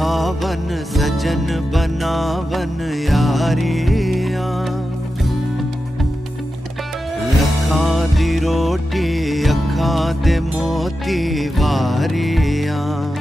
भावन सजन बनावन यारिया। लखां दी रोटी अखां दे मोती वारियाँ।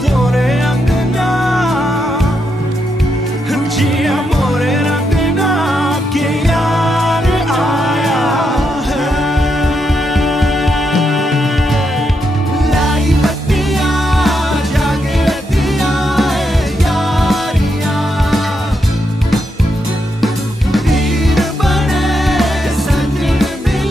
dottore a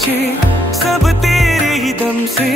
ख्वाहिशें सब तेरे ही दम से।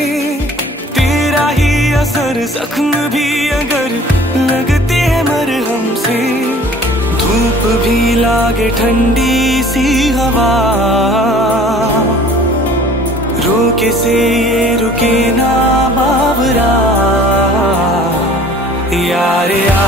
तेरा ही असर, जख्म भी अगर लगते हैं मर हमसे धूप भी लागे ठंडी सी हवा। रोके से ये रुके ना बाबरा यार आ,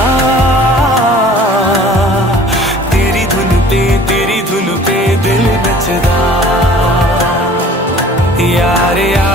तेरी धुन पे, तेरी धुन पे दिल नचदा। यार यार।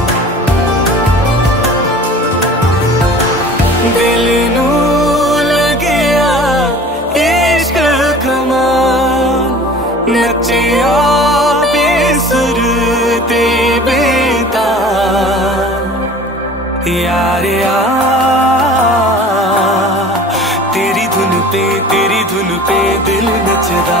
तेरी धुन पे तेरी धुन पे दिल नचदा।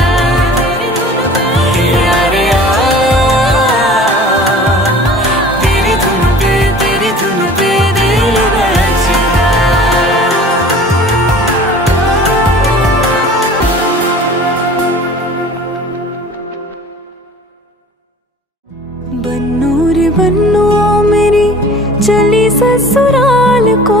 ससुराल को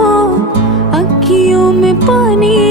अखियों में पानी